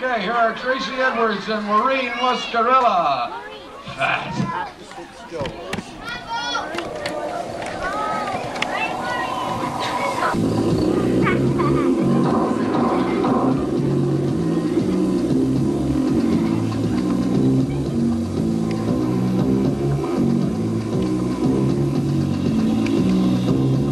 Okay, here are Tracy Edwards and Maureen Muscarella. Fat.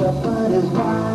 Your is wide.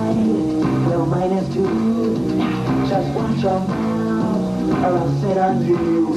Mouth, or I'll sit on you.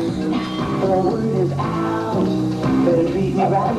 The word is out, better treat me right.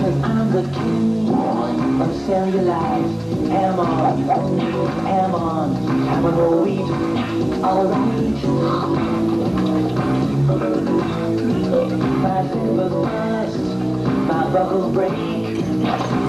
Cause I'm the king of cellulite. Am on, am on, am on whole wheat. Alright. My zippers bust, my buckles break.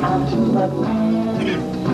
I'm too much man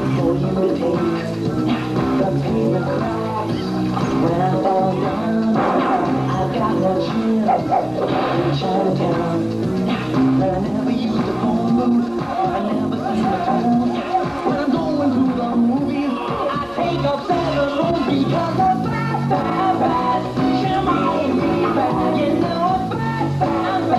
in Chinatown. But I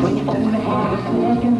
When you only have a second,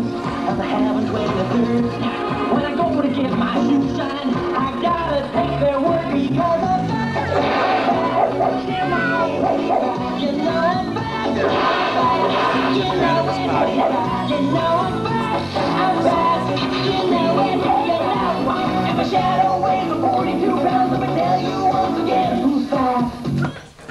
I'm having 23rd. When I Tracy,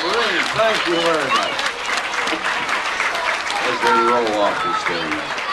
Maureen, thank you very much. As they roll off the stage.